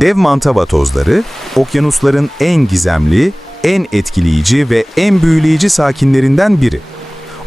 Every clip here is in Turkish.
Dev manta vatozları, okyanusların en gizemli, en etkileyici ve en büyüleyici sakinlerinden biri.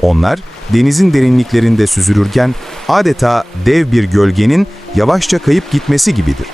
Onlar, denizin derinliklerinde süzülürken adeta dev bir gölgenin yavaşça kayıp gitmesi gibidir.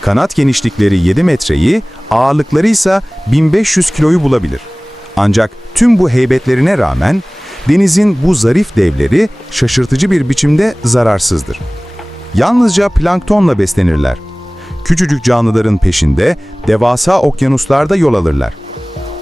Kanat genişlikleri 7 metreyi, ağırlıkları ise 1500 kiloyu bulabilir. Ancak tüm bu heybetlerine rağmen denizin bu zarif devleri şaşırtıcı bir biçimde zararsızdır. Yalnızca planktonla beslenirler. Küçücük canlıların peşinde devasa okyanuslarda yol alırlar.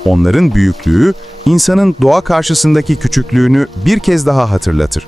Onların büyüklüğü, insanın doğa karşısındaki küçüklüğünü bir kez daha hatırlatır.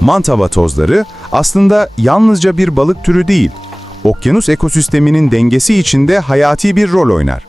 Manta vatozları aslında yalnızca bir balık türü değil, okyanus ekosisteminin dengesi içinde hayati bir rol oynar.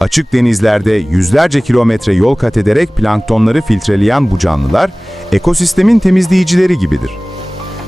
Açık denizlerde yüzlerce kilometre yol kat ederek planktonları filtreleyen bu canlılar, ekosistemin temizleyicileri gibidir.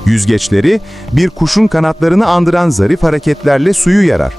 Yüzgeçleri, bir kuşun kanatlarını andıran zarif hareketlerle suyu yarar.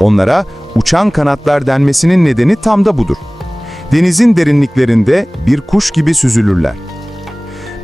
Onlara uçan kanatlar denmesinin nedeni tam da budur. Denizin derinliklerinde bir kuş gibi süzülürler.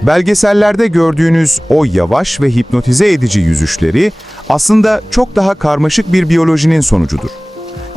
Belgesellerde gördüğünüz o yavaş ve hipnotize edici yüzüşleri aslında çok daha karmaşık bir biyolojinin sonucudur.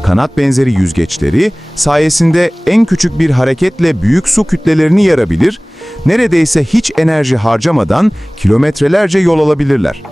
Kanat benzeri yüzgeçleri sayesinde en küçük bir hareketle büyük su kütlelerini yarabilir, neredeyse hiç enerji harcamadan kilometrelerce yol alabilirler.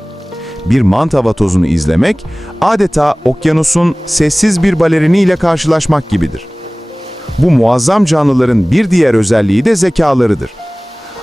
Bir manta vatozunu izlemek adeta okyanusun sessiz bir balerini ile karşılaşmak gibidir. Bu muazzam canlıların bir diğer özelliği de zekalarıdır.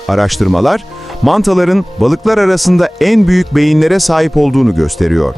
Araştırmalar, mantaların balıklar arasında en büyük beyinlere sahip olduğunu gösteriyor.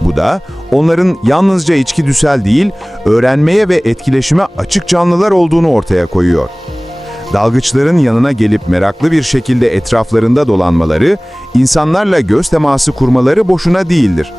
Bu da onların yalnızca içgüdüsel değil, öğrenmeye ve etkileşime açık canlılar olduğunu ortaya koyuyor. Dalgıçların yanına gelip meraklı bir şekilde etraflarında dolanmaları, insanlarla göz teması kurmaları boşuna değildir.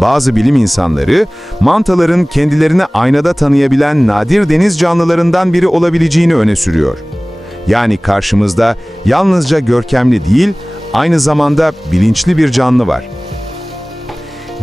Bazı bilim insanları, mantaların kendilerini aynada tanıyabilen nadir deniz canlılarından biri olabileceğini öne sürüyor. Yani karşımızda yalnızca görkemli değil, aynı zamanda bilinçli bir canlı var.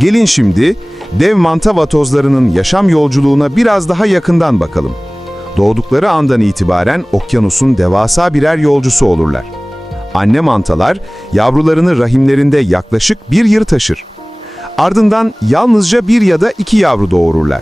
Gelin şimdi dev manta vatozlarının yaşam yolculuğuna biraz daha yakından bakalım. Doğdukları andan itibaren okyanusun devasa birer yolcusu olurlar. Anne mantalar yavrularını rahimlerinde yaklaşık bir yıl taşır. Ardından yalnızca bir ya da iki yavru doğururlar.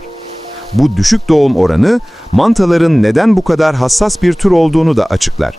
Bu düşük doğum oranı mantaların neden bu kadar hassas bir tür olduğunu da açıklar.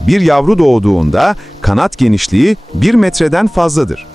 Bir yavru doğduğunda kanat genişliği bir metreden fazladır.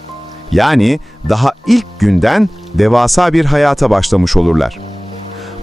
Yani daha ilk günden devasa bir hayata başlamış olurlar.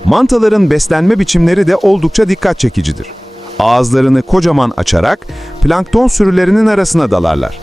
Mantaların beslenme biçimleri de oldukça dikkat çekicidir. Ağızlarını kocaman açarak plankton sürülerinin arasına dalarlar.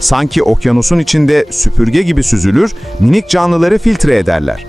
Sanki okyanusun içinde süpürge gibi süzülür, minik canlıları filtre ederler.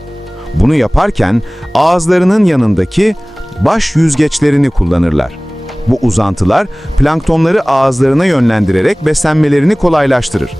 Bunu yaparken ağızlarının yanındaki baş yüzgeçlerini kullanırlar. Bu uzantılar planktonları ağızlarına yönlendirerek beslenmelerini kolaylaştırır.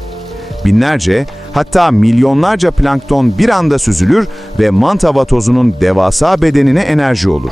Binlerce, hatta milyonlarca plankton bir anda süzülür ve manta vatozunun devasa bedenine enerji olur.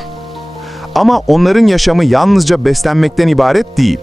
Ama onların yaşamı yalnızca beslenmekten ibaret değil.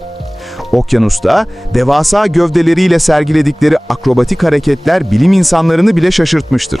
Okyanusta devasa gövdeleriyle sergiledikleri akrobatik hareketler bilim insanlarını bile şaşırtmıştır.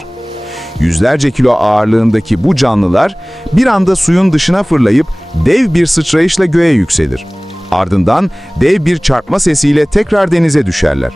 Yüzlerce kilo ağırlığındaki bu canlılar bir anda suyun dışına fırlayıp dev bir sıçrayışla göğe yükselir. Ardından dev bir çarpma sesiyle tekrar denize düşerler.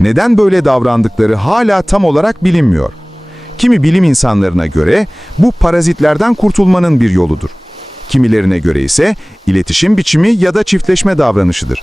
Neden böyle davrandıkları hala tam olarak bilinmiyor. Kimi bilim insanlarına göre bu parazitlerden kurtulmanın bir yoludur. Kimilerine göre ise iletişim biçimi ya da çiftleşme davranışıdır.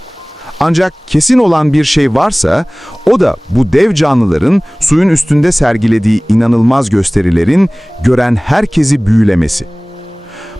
Ancak kesin olan bir şey varsa o da bu dev canlıların suyun üstünde sergilediği inanılmaz gösterilerin gören herkesi büyülemesi.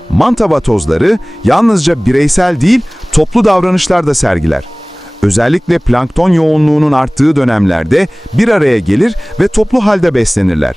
Manta vatozları yalnızca bireysel değil toplu davranışlar da sergiler. Özellikle plankton yoğunluğunun arttığı dönemlerde bir araya gelir ve toplu halde beslenirler.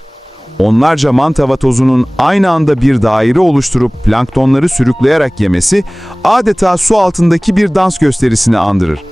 Onlarca manta vatozunun aynı anda bir daire oluşturup planktonları sürükleyerek yemesi adeta su altındaki bir dans gösterisini andırır.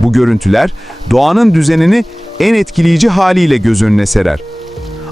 Bu görüntüler doğanın düzenini en etkileyici haliyle göz önüne serer.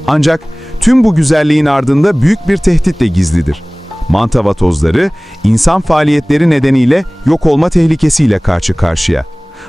Ancak tüm bu güzelliğin ardında büyük bir tehdit de gizlidir. Manta vatozları insan faaliyetleri nedeniyle yok olma tehlikesiyle karşı karşıya.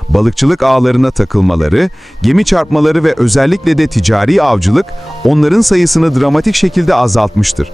Balıkçılık ağlarına takılmaları, gemi çarpmaları ve özellikle de ticari avcılık onların sayısını dramatik şekilde azaltmıştır.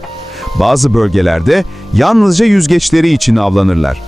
Bazı bölgelerde yalnızca yüzgeçleri için avlanırlar.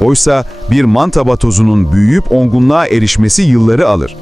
Oysa bir manta batozunun büyüyüp olgunluğa erişmesi yılları alır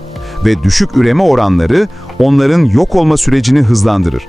ve düşük üreme oranları onların yok olma sürecini hızlandırır.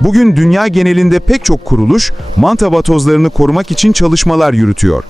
Bugün dünya genelinde pek çok kuruluş manta vatozlarını korumak için çalışmalar yürütüyor.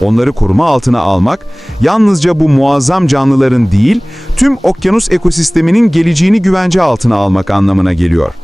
Onları koruma altına almak yalnızca bu muazzam canlıların değil, tüm okyanus ekosisteminin geleceğini güvence altına almak anlamına geliyor.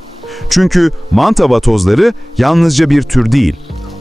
Çünkü manta vatozları yalnızca bir tür değil,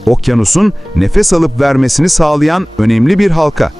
okyanusun nefes alıp vermesini sağlayan önemli bir halka.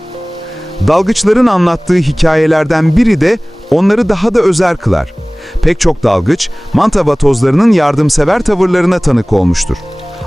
Dalgıçların anlattığı hikayelerden biri de onları daha da özel kılar. Pek çok dalgıç, manta vatozlarının yardımsever tavırlarına tanık olmuştur.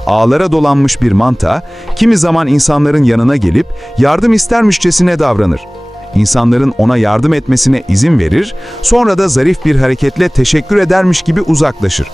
Ağlara dolanmış bir manta, kimi zaman insanların yanına gelip yardım istermişçesine davranır. İnsanların ona yardım etmesine izin verir, sonra da zarif bir hareketle teşekkür edermiş gibi uzaklaşır.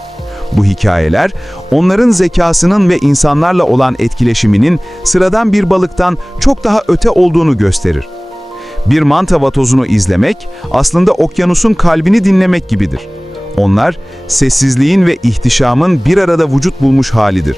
Bu hikayeler, onların zekasının ve insanlarla olan etkileşiminin sıradan bir balıktan çok daha öte olduğunu gösterir. Bir manta vatozunu izlemek aslında okyanusun kalbini dinlemek gibidir. Onlar sessizliğin ve ihtişamın bir arada vücut bulmuş halidir.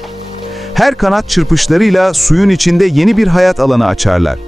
Her kanat çırpışlarıyla suyun içinde yeni bir hayat alanı açarlar.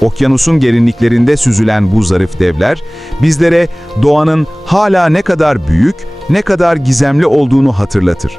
Okyanusun derinliklerinde süzülen bu zarif devler bizlere doğanın hala ne kadar büyük, ne kadar gizemli olduğunu hatırlatır.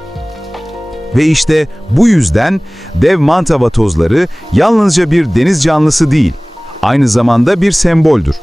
Ve işte bu yüzden dev manta vatozları yalnızca bir deniz canlısı değil, aynı zamanda bir semboldür.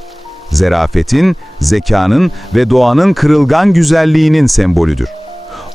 Zerafetin, zekanın ve doğanın kırılgan güzelliğinin sembolüdür.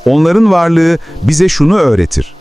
Onların varlığı bize şunu öğretir.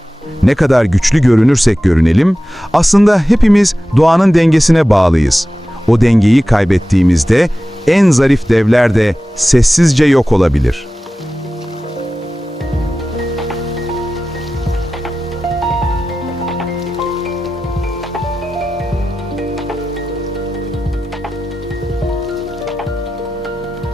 Ne kadar güçlü görünürsek görünelim, aslında hepimiz doğanın dengesine bağlıyız. O dengeyi kaybettiğimizde en zarif devler de sessizce yok olabilir.''